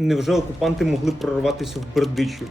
Невже окупанти могли прорватися в Бердичів?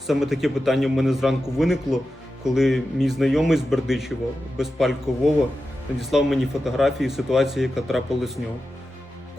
Саме таке питання в мене зранку виникло, коли мій знайомий з Бердичева, Безпалько Вова, надіслав мені фотографії ситуації, яка трапилась з нього.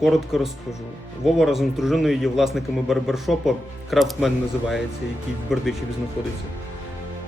Коротко розкажу. Вова разом з дружиною є власниками барбершопа, Крафтмен називається, який в Бердичеві знаходиться.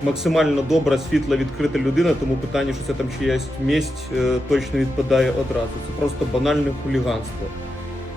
Максимально добра, світла, відкрита людина, тому питання, що це там чиясь месть, е, точно відпадає одразу. Це просто банальне хуліганство.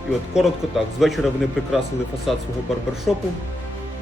І от коротко так, з вечора вони прикрасили фасад свого барбершопу.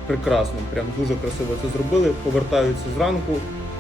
Прекрасно, прям дуже красиво це зробили. Повертаються зранку,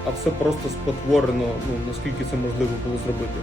а все просто спотворено, ну наскільки це можливо було зробити.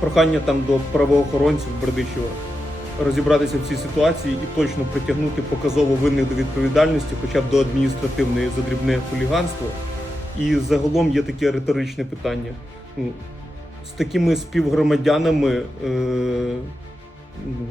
Прохання там до правоохоронців Бердичева розібратися в цій ситуації і точно притягнути показово винних до відповідальності, хоча б до адміністративної за дрібне хуліганство. І загалом є таке риторичне питання. Ну, з такими співгромадянами, е,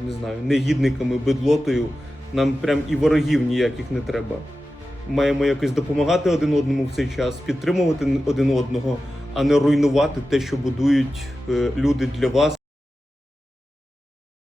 не знаю, негідниками, бедлотою, нам прям і ворогів ніяких не треба. Маємо якось допомагати один одному в цей час, підтримувати один одного, а не руйнувати те, що будують е, люди для вас.